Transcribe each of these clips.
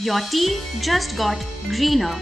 Your tea just got greener.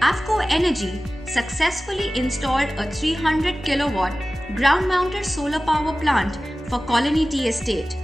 AVCO Energy successfully installed a 300 kilowatt ground mounted solar power plant for Kolony Tea Estate,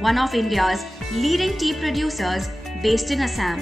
one of India's leading tea producers based in Assam.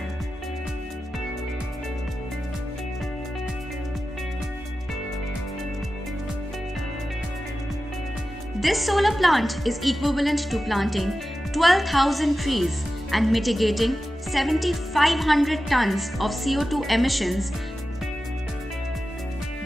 This solar plant is equivalent to planting 12,000 trees and mitigating 7,500 tons of CO2 emissions.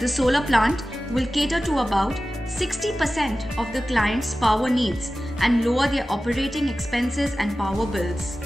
The solar plant will cater to about 60% of the client's power needs and lower their operating expenses and power bills.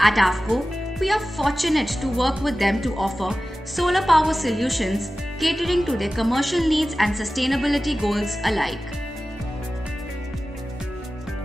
At AVCO, we are fortunate to work with them to offer solar power solutions catering to their commercial needs and sustainability goals alike.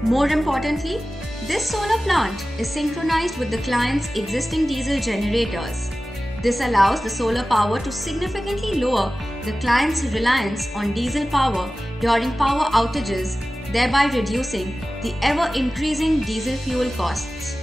More importantly, this solar plant is synchronized with the client's existing diesel generators. This allows the solar power to significantly lower the client's reliance on diesel power during power outages, thereby reducing the ever increasing diesel fuel costs.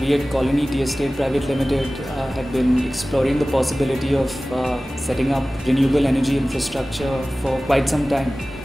We at Kolony Tea Estate Private Limited uh, have been exploring the possibility of uh, setting up renewable energy infrastructure for quite some time.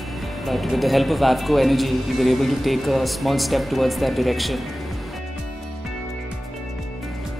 But with the help of AVCO Energy, we were able to take a small step towards that direction.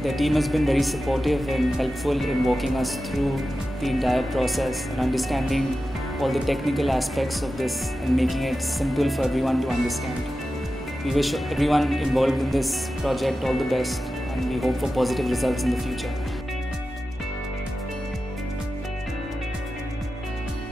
Their team has been very supportive and helpful in walking us through the entire process and understanding all the technical aspects of this and making it simple for everyone to understand. We wish everyone involved in this project all the best and we hope for positive results in the future.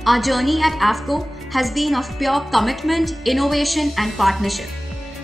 Our journey at AVCO has been of pure commitment, innovation, and partnership.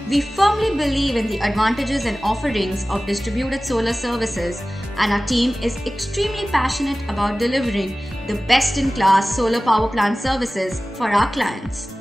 We firmly believe in the advantages and offerings of distributed solar services, and our team is extremely passionate about delivering the best in class solar power plant services for our clients.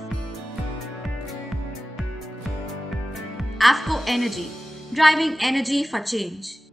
AVCO Energy, driving energy for change.